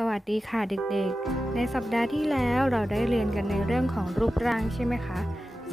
สวัสดีค่ะเด็กๆ ในสัปดาห์ที่แล้วเราได้เรียนกันในเรื่องของรูปร่างใช่ไหมคะ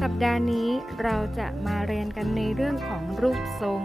สัปดาห์นี้เราจะมาเรียนกันในเรื่องของรูปทรง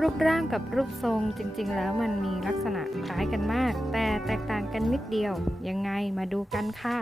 รูปร่างกับรูปทรงจริงๆ แล้วมันมีลักษณะคล้ายกันมาก แต่แตกต่างกันนิดเดียว ยังไงมาดูกันค่ะ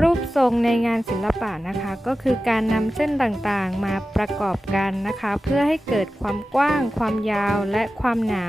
รูปทรงในงานศิลปะนะคะ ก็คือการนำเส้นต่างๆมาประกอบกันนะคะ เพื่อให้เกิดความกว้าง ความยาวและความหนา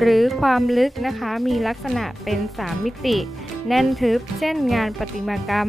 หรือความลึกนะคะมีลักษณะเป็น 3 มิติ แน่นทึบ เช่นงานประติมากรรม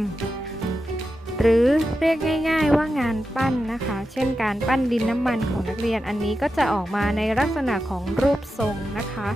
หรือเรียกง่ายๆว่างานปั้นนะคะ เช่นการปั้นดินน้ำมันของนักเรียนอันนี้ก็จะออกมาในลักษณะของรูปทรงนะคะ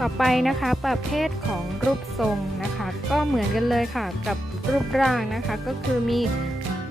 ต่อไปนะคะประเภทของรูปทรงนะคะ ก็เหมือนกันเลยค่ะกับรูปร่างนะคะ ก็คือมี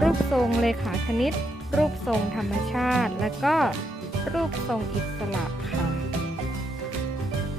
รูปทรงเลขาคณิต รูปทรงธรรมชาติ และก็รูปทรงอิสระค่ะ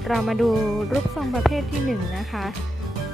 เรามาดูรูปทรงประเภทที่1นงนะคะ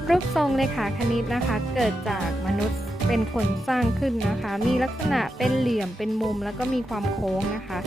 รูปทรงเลขาคณิตนะคะ เกิดจากมนุษย์เป็นคนสร้างขึ้นนะคะ มีลักษณะเป็นเหลี่ยมเป็นมุมแล้วก็มีความโค้งนะคะ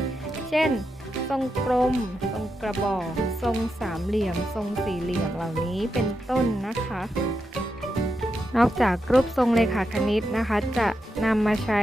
เช่น ทรงกลม ทรงกระบอกทรงสามเหลี่ยม ทรงสี่เหลี่ยมเหล่านี้เป็นต้นนะคะ นอกจากรูปทรงเลขาคณิตนะคะ จะนำมาใช้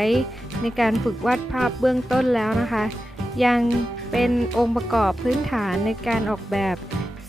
ในการฝึกวาดภาพเบื้องต้นแล้วนะคะ ยังเป็นองค์ประกอบพื้นฐานในการออกแบบ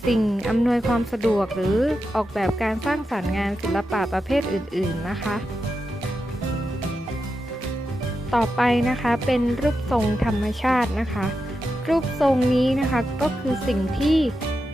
สิ่งอำนวยความสะดวกหรือออกแบบการสร้างสรรค์งานศิลปะประเภทอื่น ๆนะคะ ต่อไปนะคะเป็นรูปทรงธรรมชาตินะคะ รูปทรงนี้นะคะก็คือสิ่งที่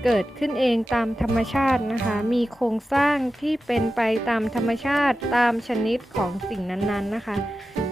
เกิดขึ้นเองตามธรรมชาตินะคะ มีโครงสร้างที่เป็นไปตามธรรมชาติตามชนิดของสิ่งนั้นๆนะคะ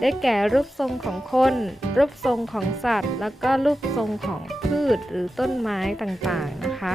ได้แก่รูปทรงของคน รูปทรงของสัตว์ แล้วก็รูปทรงของพืชหรือต้นไม้ต่างๆนะคะ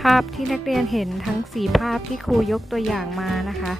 ภาพที่นักเรียนเห็นทั้ง 4 ภาพที่ครูยกตัวอย่างมานะคะ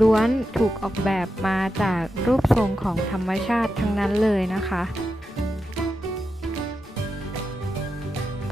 ล้วนถูกออกแบบมาจากรูปทรงของธรรมชาติทั้งนั้นเลยนะคะ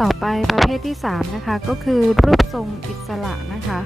ต่อไปประเภทที่ 3 นะคะ ก็คือรูปทรงอิสระนะคะ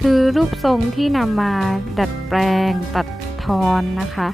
คือรูปทรงที่นำมาดัดแปลง ตัดทอนนะคะ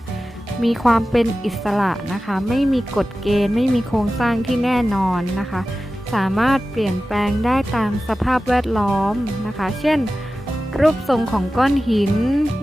มีความเป็นอิสระนะคะ ไม่มีกฎเกณฑ์ ไม่มีโครงสร้างที่แน่นอนนะคะ สามารถเปลี่ยนแปลงได้ตามสภาพแวดล้อมนะคะ เช่น รูปทรงของก้อนหิน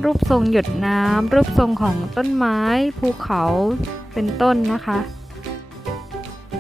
รูปทรงหยดน้ำรูปทรงของต้นไม้ ภูเขาเป็นต้นนะคะ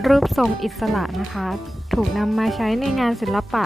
รูปทรงอิสระนะคะ ถูกนำมาใช้ในงานศิลปะ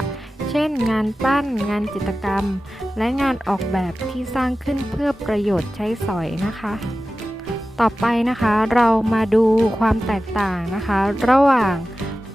เช่น งานปั้น งานจิตรกรรม และงานออกแบบที่สร้างขึ้นเพื่อประโยชน์ใช้สอยนะคะ ต่อไปนะคะเรามาดูความแตกต่างนะคะ ระหว่าง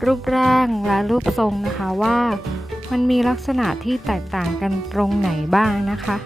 รูปร่างและรูปทรงนะคะว่ามันมีลักษณะที่แตกต่างกันตรงไหนบ้างนะคะ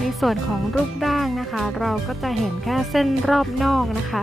ในส่วนของรูปร่างนะคะ เราก็จะเห็นแค่เส้นรอบนอกนะคะ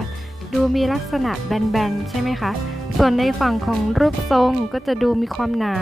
ดูมีลักษณะแบนๆ ใช่ไหมคะ ส่วนในฝั่งของรูปทรงก็จะดูมีความหนา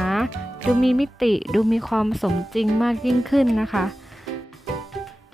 ดูมีมิติ ดูมีความสมจริงมากยิ่งขึ้นนะคะ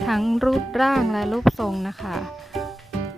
ทั้งรูปร่างและรูปทรงนะคะ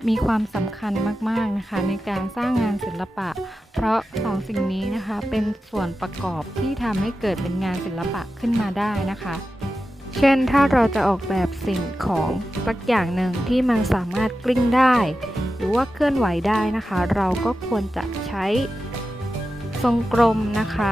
มีความสำคัญมากๆนะคะ ในการสร้างงานศิลปะ เพราะสองสิ่งนี้นะคะเป็นส่วนประกอบที่ทำให้เกิดเป็นงานศิลปะขึ้นมาได้นะคะ เช่นถ้าเราจะออกแบบสิ่งของสักอย่างหนึ่งที่มันสามารถกลิ้งได้ หรือว่าเคลื่อนไหวได้นะคะ เราก็ควรจะใช้ทรงกลมนะคะ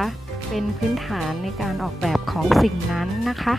เป็นพื้นฐานในการออกแบบของสิ่งนั้นนะคะ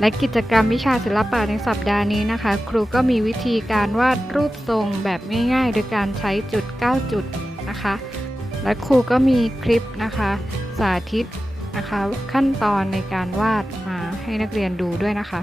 และกิจกรรมวิชาศิลปะในสัปดาห์นี้นะคะ ครูก็มีวิธีการวาดรูปทรงแบบง่ายๆ โดยการใช้จุด 9 จุดนะคะ และครูก็มีคลิปนะคะ สาธิต นะคะ ขั้นตอนในการวาดมาให้นักเรียนดูด้วยนะคะ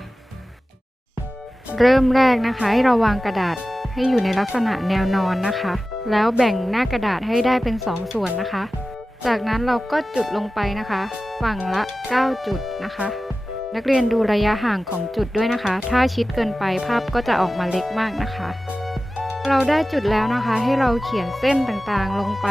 เริ่มแรกนะคะให้เราวางกระดาษให้อยู่ในลักษณะแนวนอนนะคะ แล้วแบ่งหน้ากระดาษให้ได้เป็น 2 ส่วนนะคะ จากนั้นเราก็จุดลงไปนะคะ ฝั่งละ 9 จุดนะคะ นักเรียนดูระยะห่างของจุดด้วยนะคะ ถ้าชิดเกินไปภาพก็จะออกมาเล็กมากนะคะเราได้จุดแล้วนะคะให้เราเขียนเส้นต่างๆลงไป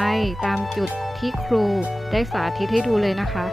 ตามจุดที่ครูได้สาธิตให้ดูเลยนะคะ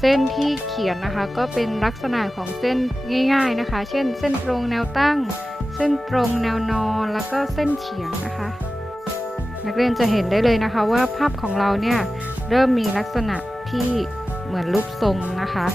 เส้นที่เขียนนะคะ ก็เป็นลักษณะของเส้นง่ายๆนะคะ เช่น เส้นตรงแนวตั้ง เส้นตรงแนวนอนแล้วก็เส้นเฉียงนะคะ นักเรียนจะเห็นได้เลยนะคะว่าภาพของเราเนี่ยเริ่มมีลักษณะที่เหมือนรูปทรงนะคะ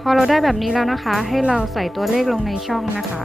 พอเราได้แบบนี้แล้วนะคะ ให้เราใส่ตัวเลขลงในช่องนะคะ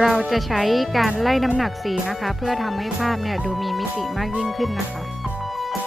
เราจะใช้การไล่น้ำหนักสีนะคะ เพื่อทำให้ภาพเนี่ยดูมีมิติมากยิ่งขึ้นนะคะ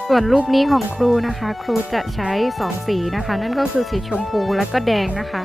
ส่วนรูปนี้ของครูนะคะ ครูจะใช้ 2 สีนะคะ นั่นก็คือสีชมพูและก็แดงนะคะ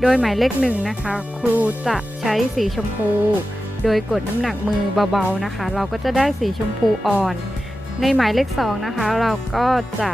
โดยหมายเลขหนึ่งนะคะ ครูจะใช้สีชมพู โดยกดน้ำหนักมือเบาๆนะคะ เราก็จะได้สีชมพูอ่อน ในหมายเลขสองนะคะ เราก็จะ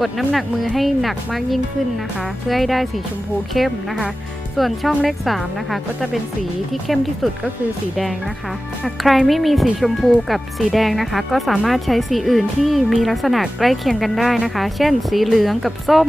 กดน้ำหนักมือให้หนักมากยิ่งขึ้นนะคะ เพื่อให้ได้สีชมพูเข้มนะคะ ส่วนช่องเลข3นะคะ ก็จะเป็นสีที่เข้มที่สุดก็คือสีแดงนะคะหากใครไม่มีสีชมพูกับสีแดงนะคะ ก็สามารถใช้สีอื่นที่มีลักษณะใกล้เคียงกันได้นะคะ เช่น สีเหลืองกับส้ม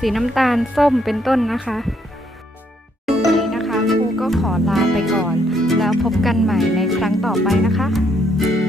สีน้ำตาลส้มเป็นต้นนะคะวันนี้นะคะครูก็ขอลาไปก่อน แล้วพบกันใหม่ในครั้งต่อไปนะคะ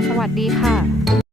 สวัสดีค่ะ